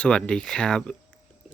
สวัสดีครับ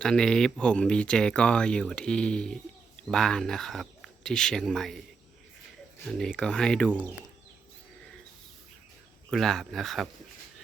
ตอนนี้ผมบีเจก็อยู่ที่บ้านนะครับ ที่เชียงใหม่ อันนี้ก็ให้ดู กุหลาบนะครับ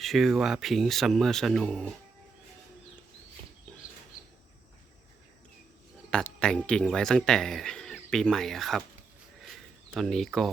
ชื่อว่า Pink Summer Snow ตัดแต่งกิ่งไว้ตั้งแต่ปีใหม่อะครับ ตอนนี้ก็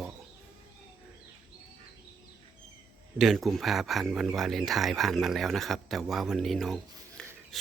เดือนกุมภาพันธ์วันวาเลนไทน์ผ่านมาแล้วนะครับ แต่ว่าวันนี้น้อง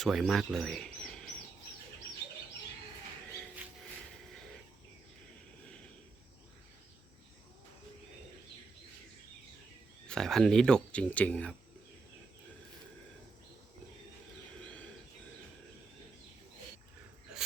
สวยมากเลย สายพันธุ์นี้ดกจริง ๆ ครับ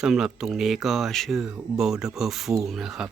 สำหรับตรงนี้ก็ชื่อ b o l the Perfume นะครับ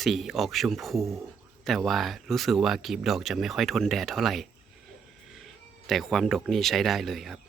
สีออกชมพู แต่ว่ารู้สึกว่ากลีบดอกจะไม่ค่อยทนแดดเท่าไหร่ แต่ความดกนี่ใช้ได้เลยครับ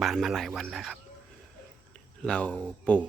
บานมาหลายวันแล้วครับ เราปลูก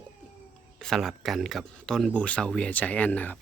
สลับกันกับต้นบูซาเวียใจแอนนะครับ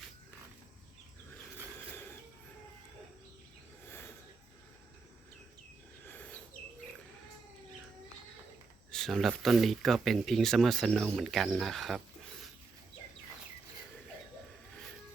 สำหรับต้นนี้ก็เป็นพิง k ์ซัมเมอร์สโนว์เหมือนกันนะครับ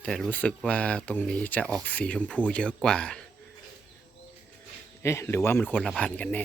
แต่รู้สึกว่าตรงนี้จะออกสีชมพูเยอะกว่า เอ๊ะหรือว่ามันคนละพันกันแน่